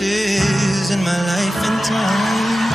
times in my life and time.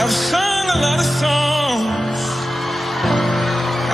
I've sung a lot of songs.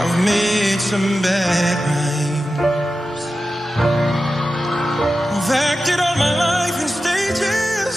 I've made some bad rhymes. I've acted all my life in stages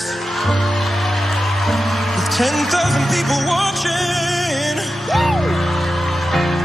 with 10,000 people watching.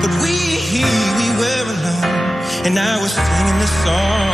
But we, we alone, and I was singing this song.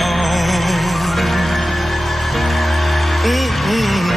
Mm-mm.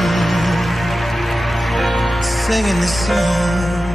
Singing this song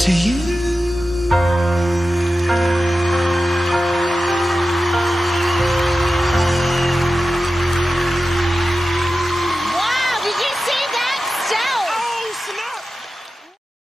to you.